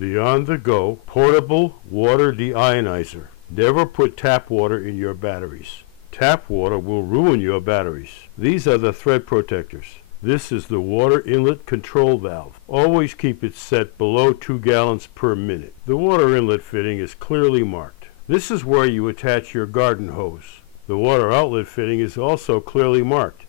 The on-the-go portable water deionizer. Never put tap water in your batteries. Tap water will ruin your batteries. These are the thread protectors. This is the water inlet control valve. Always keep it set below 2 gallons per minute. The water inlet fitting is clearly marked. This is where you attach your garden hose. The water outlet fitting is also clearly marked.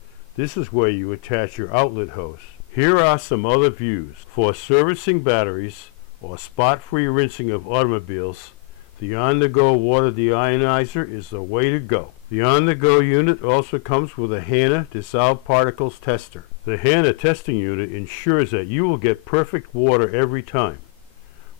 This is where you attach your outlet hose. Here are some other views. For servicing batteries or spot-free rinsing of automobiles, the on-the-go water deionizer is the way to go. The on-the-go unit also comes with a Hanna dissolved particles tester. The Hanna testing unit ensures that you will get perfect water every time,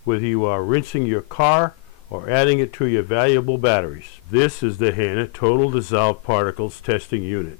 whether you are rinsing your car or adding it to your valuable batteries. This is the Hanna Total Dissolved Particles Testing Unit.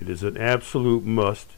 It is an absolute must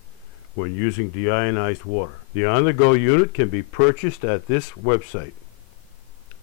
when using deionized water. The on-the-go unit can be purchased at this website.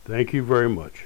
Thank you very much.